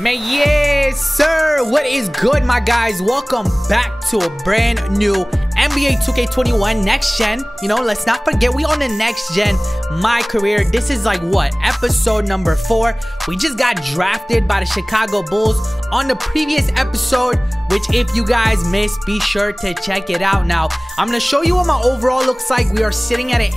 Man, yes, sir. What is good, my guys? Welcome back to a brand new NBA 2K21 next gen. You know, let's not forget we on the next gen. My career. This is like what episode number four. We just got drafted by the Chicago Bulls on the previous episode, which if you guys missed, be sure to check it out. Now, I'm gonna show you what my overall looks like. We are sitting at an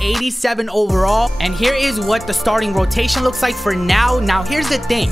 87 overall, and here is what the starting rotation looks like for now. Now, here's the thing.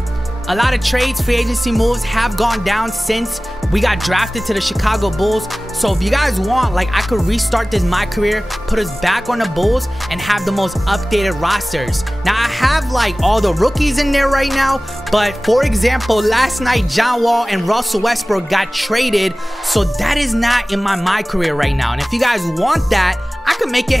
A lot of trades, free agency moves have gone down since we got drafted to the Chicago Bulls. So if you guys want, like I could restart this my career, put us back on the Bulls and have the most updated rosters. Now I have like all the rookies in there right now, but for example, last night John Wall and Russell Westbrook got traded. So that is not in my my career right now. And if you guys want that, I could make it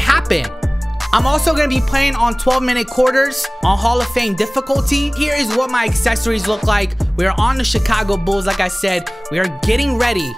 happen. I'm also going to be playing on 12 minute quarters on Hall of Fame difficulty. Here is what my accessories look like. We are on the Chicago Bulls, like I said. We are getting ready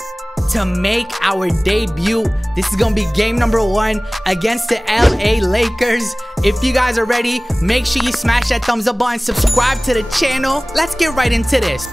to make our debut. This is going to be game number one against the LA Lakers. If you guys are ready, make sure you smash that thumbs up button, subscribe to the channel. Let's get right into this.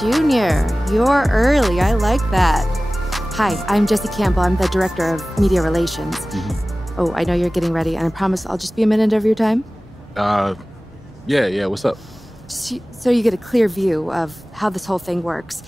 Junior, you're early. I like that. Hi, I'm Jesse Campbell. I'm the Director of Media Relations. Mm -hmm. Oh, I know you're getting ready, and I promise I'll just be a minute of your time. Uh, yeah, yeah, what's up? so you get a clear view of how this whole thing works.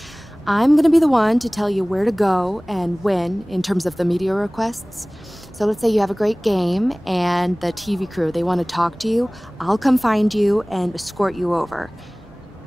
I'm gonna be the one to tell you where to go and when in terms of the media requests. So let's say you have a great game and the TV crew, they wanna talk to you. I'll come find you and escort you over.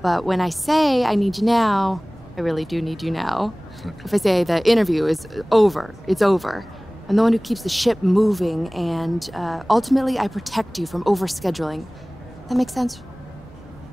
But when I say I need you now, I really do need you now. if I say the interview is over, it's over. I'm the one who keeps the ship moving, and uh, ultimately, I protect you from overscheduling. That makes sense?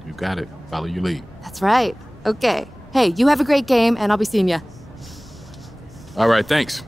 You got it. Follow your lead. That's right. Okay. Hey, you have a great game, and I'll be seeing you. All right, thanks.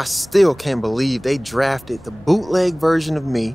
I still can't believe they drafted the bootleg version of me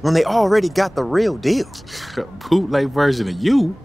when they already got the real deal. bootleg version of you?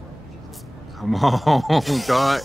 Come on, God.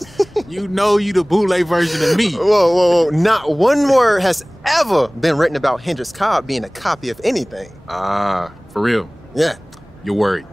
you know you the bootleg version of me. Whoa, whoa, whoa. Not one word has ever been written about Hendrix Cobb being a copy of anything. Ah, for real? Yeah. You're worried.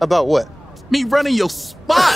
About what? Me running your spot.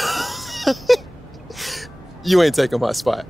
you ain't taking my spot.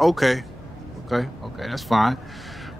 Okay. Okay, okay, that's fine.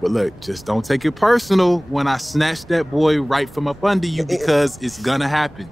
But look, just don't take it personal when I snatch that boy right from up under you because it's gonna happen.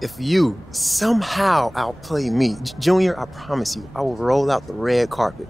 If you somehow outplay me, Junior, I promise you, I will roll out the red carpet.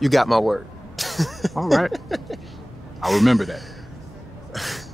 You got my word. All right. I'll remember that.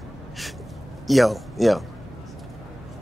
Yo, yo.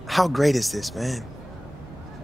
How great is this, man?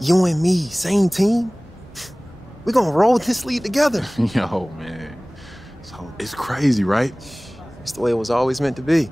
You and me, same team? We're gonna roll this lead together. Yo, man. So it's crazy, right? It's the way it was always meant to be.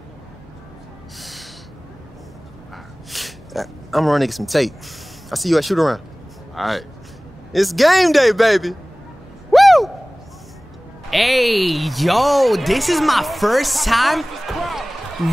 Uh, I'm running some tape. I'll see you at shoot around. All right. It's game day, baby. Woo! Hey, yo, this is my first time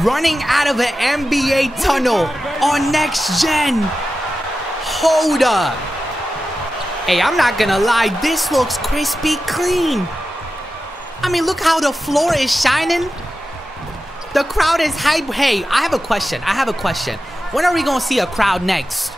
running out of an NBA tunnel on next gen. Hold up. Hey, I'm not gonna lie, this looks crispy clean. I mean, look how the floor is shining. The crowd is hype. Hey, I have a question. I have a question. When are we going to see a crowd next?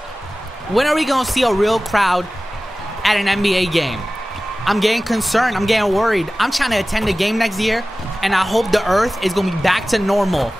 When are we going to see a real crowd at an NBA game? I'm getting concerned. I'm getting worried. I'm trying to attend the game next year, and I hope the earth is going to be back to normal.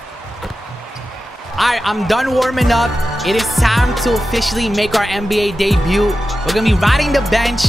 All right, I'm done warming up. It is time to officially make our NBA debut. We're going to be riding the bench.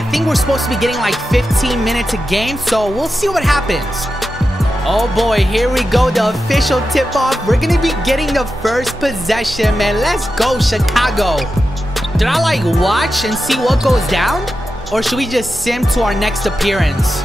I think we're supposed to be getting like 15 minutes a game, so we'll see what happens. Oh boy, here we go, the official tip-off. We're gonna be getting the first possession, man. Let's go, Chicago. Did I like watch and see what goes down? Or should we just sim to our next appearance?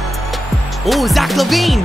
Ooh, Zach LaVine.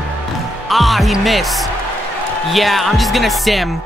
Ah, he missed. Yeah, I'm just gonna sim.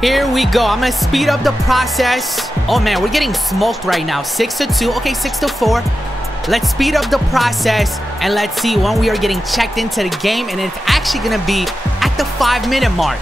Here we go. I'm gonna speed up the process. Oh man, we're getting smoked right now. Six to two. Okay, six to four. Let's speed up the process and let's see when we are getting checked into the game and it's actually gonna be at the five minute mark.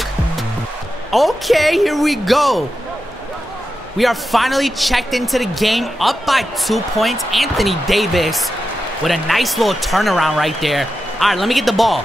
Okay, here we go. We are finally checked into the game up by two points. Anthony Davis with a nice little turnaround right there. All right, let me get the ball.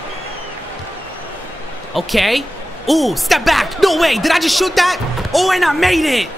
Okay. Ooh, step back. No way. Did I just shoot that? Oh, and I made it.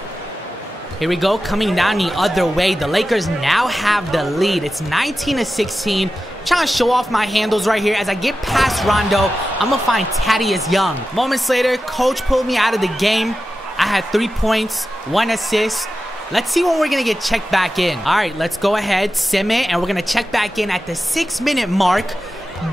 Here we go, coming down the other way. The Lakers now have the lead. It's 19 to 16. trying to show off my handles right here. As I get past Rondo, I'm gonna find Thaddeus Young. Moments later, coach pulled me out of the game. I had three points, one assist. Let's see when we're gonna get checked back in. All right, let's go ahead, sim it, and we're gonna check back in at the six minute mark.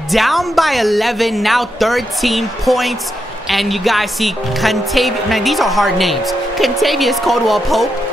Down by 11, now 13 points. And you guys see Contavious, man, these are hard names. Kentavious Caldwell Pope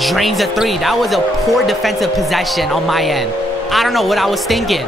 drains a three. That was a poor defensive possession on my end. I don't know what I was thinking.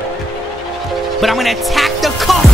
But I'm gonna attack the cup.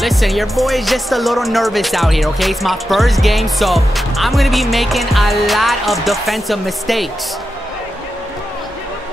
Listen, your boy is just a little nervous out here, okay? It's my first game, so I'm gonna be making a lot of defensive mistakes.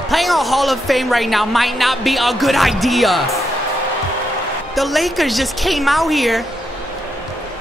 Playing a Hall of Fame right now might not be a good idea. The Lakers just came out here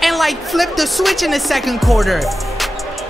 and like flipped the switch in the second quarter.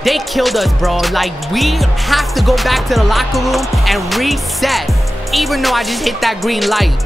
They killed us, bro. Like, we have to go back to the locker room and reset, even though I just hit that green light.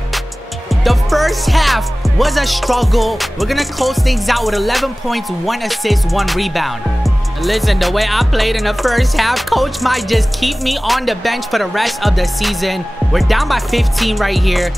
The first half was a struggle. We're gonna close things out with 11 points, one assist, one rebound. Listen, the way I played in the first half, coach might just keep me on the bench for the rest of the season. We're down by 15 right here.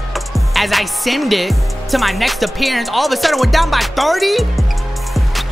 As I simmed it to my next appearance, all of a sudden we're down by 30?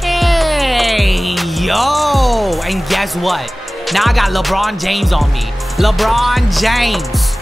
Hey, yo. And guess what? Now I got LeBron James on me. LeBron James.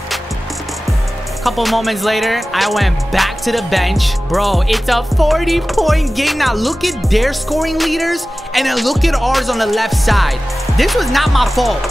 A couple moments later, I went back to the bench. Bro, it's a 40 point game. Now look at their scoring leaders and then look at ours on the left side. This was not my fault.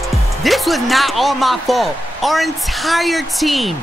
This was not all my fault. Our entire team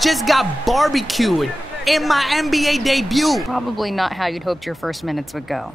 just got barbecued in my NBA debut. Probably not how you'd hoped your first minutes would go.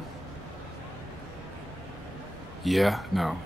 Yeah, no.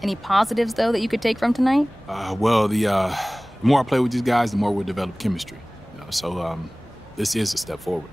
Any positives, though, that you could take from tonight? Uh, well, the uh, the more I play with these guys, the more we'll develop chemistry. You know, so um, this is a step forward.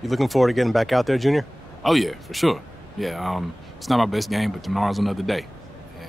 You looking forward to getting back out there, Junior? Oh yeah, for sure. Yeah, um, it's not my best game, but tomorrow's another day,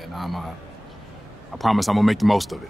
and I'm. Uh, I promise I'm gonna make the most of it.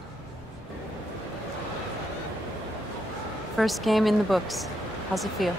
First game in the books. How's it feel?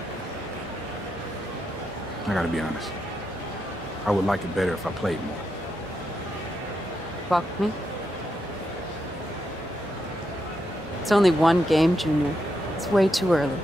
I gotta be honest. I would like it better if I played more. Fuck me. It's only one game, Junior. It's way too early.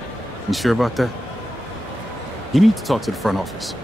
You sure about that? You need to talk to the front office.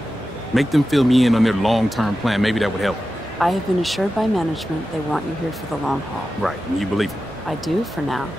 Make them fill me in on their long-term plan. Maybe that would help. I have been assured by management they want you here for the long haul. Right, and you believe them. I do for now.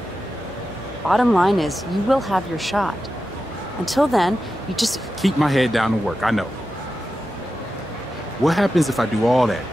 Bottom line is, you will have your shot. Until then, you just. Keep my head down and work, I know. What happens if I do all that?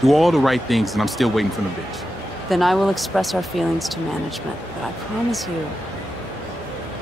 Do all the right things and I'm still waiting for the bitch? Then I will express our feelings to management. But I promise you,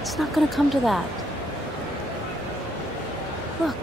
it's not gonna come to that. Look,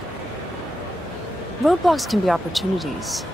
roadblocks can be opportunities.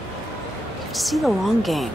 You have to see the long game.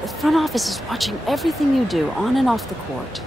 The front office is watching everything you do on and off the court.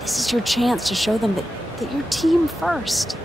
This is your chance to show them that, that you're team first.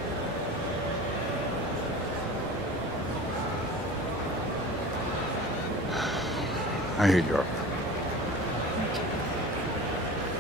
I hear you. Are.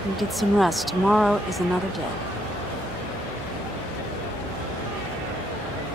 You get some rest. Tomorrow is another day.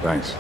Thanks.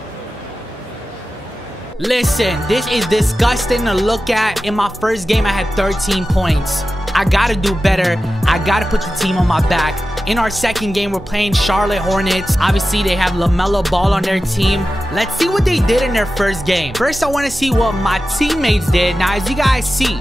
Listen, this is disgusting to look at. In my first game, I had 13 points. I gotta do better. I gotta put the team on my back. In our second game, we're playing Charlotte Hornets. Obviously, they have LaMelo Ball on their team. Let's see what they did in their first game. First, I wanna see what my teammates did. Now, as you guys see,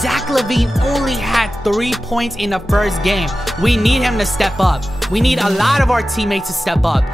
Zach LaVine only had three points in the first game. We need him to step up. We need a lot of our teammates to step up.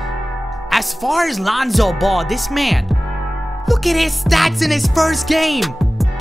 As far as Lonzo Ball, this man, look at his stats in his first game.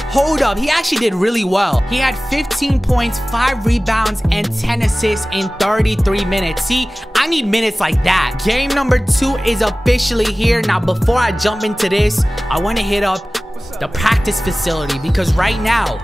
hold up, he actually did really well. He had 15 points, 5 rebounds, and 10 assists in 33 minutes. See, I need minutes like that. Game number 2 is officially here. Now, before I jump into this, I want to hit up the practice facility because right now,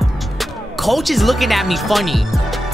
coach is looking at me funny.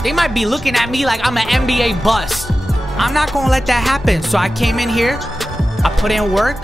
They might be looking at me like I'm an NBA bust. I'm not gonna let that happen. So I came in here, I put in work,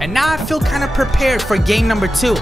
and now I feel kind of prepared for game number two.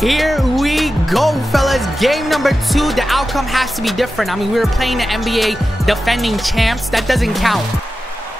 Here we go, fellas. Game number two, the outcome has to be different. I mean, we were playing the NBA defending champs. That doesn't count.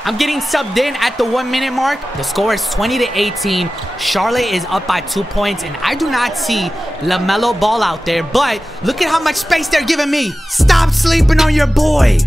I'm getting subbed in at the one minute mark. The score is 20 to 18. Charlotte is up by two points, and I do not see LaMelo Ball out there, but look at how much space they're giving me. Stop sleeping on your boy.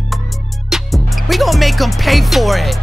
We gonna make him pay for it.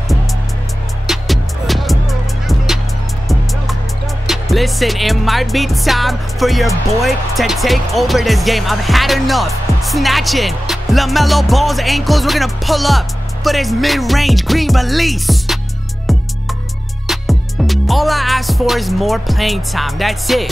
Listen, it might be time for your boy to take over this game. I've had enough. Snatching. LaMelo Ball's ankles, we're gonna pull up for this mid-range green release. All I ask for is more playing time. That's it.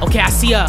Okay, I see a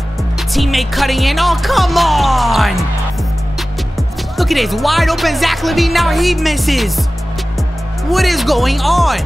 teammate cutting in. Oh, come on! Look at this. Wide open Zach LaVine. Now he misses. What is going on?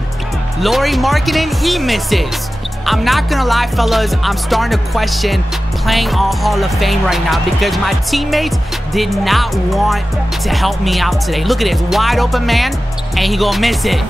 Lauri Markkanen, he misses. I'm not gonna lie, fellas. I'm starting to question playing on Hall of Fame right now because my teammates did not want to help me out today. Look at this, wide open man, and he gonna miss it.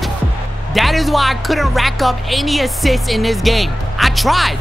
That is why I couldn't rack up any assists in this game. I tried.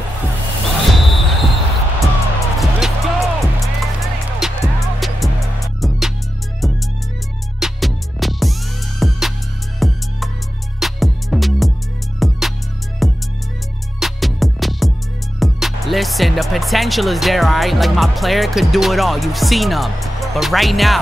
Listen, the potential is there, alright? Like my player could do it all. You've seen him. But right now,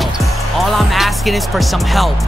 all I'm asking is for some help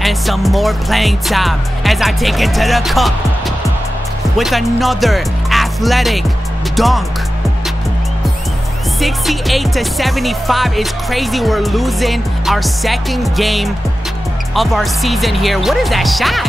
and some more playing time as I take it to the cup with another athletic dunk. 68 to 75 is crazy. We're losing our second game of our season here. What is that shot?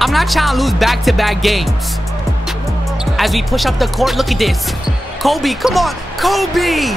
I'm not trying to lose back-to-back -back games. As we push up the court, look at this. Coby, come on, Coby!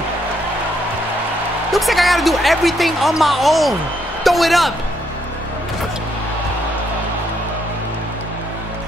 Looks like I gotta do everything on my own. Throw it up.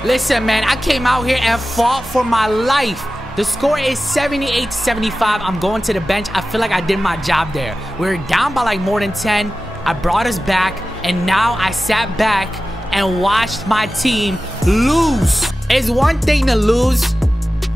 Listen, man, I came out here and fought for my life. The score is 78 75. I'm going to the bench. I feel like I did my job there. We are down by like more than 10. I brought us back, and now I sat back and watched my team lose. It's one thing to lose,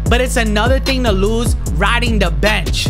but it's another thing to lose riding the bench.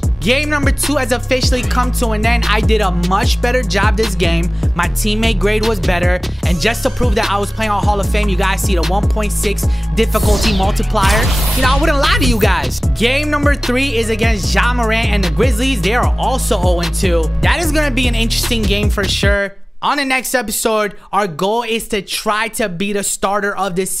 Game number two has officially come to an end. I did a much better job this game. My teammate grade was better. And just to prove that I was playing on Hall of Fame, you guys see the 1.6 difficulty multiplier. You know, I wouldn't lie to you guys. Game number three is against Ja Morant and the Grizzlies. They are also 0-2. That is going to be an interesting game for sure. On the next episode, our goal is to try to be the starter of this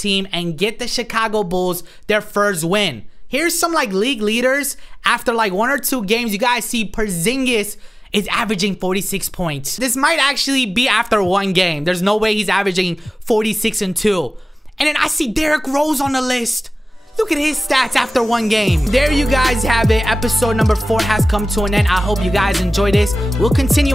team and get the Chicago Bulls their first win. Here's some like league leaders. After like one or two games, you guys see Porzingis is averaging 46 points. This might actually be after one game. There's no way he's averaging 46 and 2. And then I see Derrick Rose on the list. Look at his stats after one game. There you guys have it. Episode number four has come to an end. I hope you guys enjoy this. We'll continue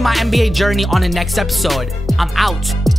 my NBA journey on the next episode. I'm out.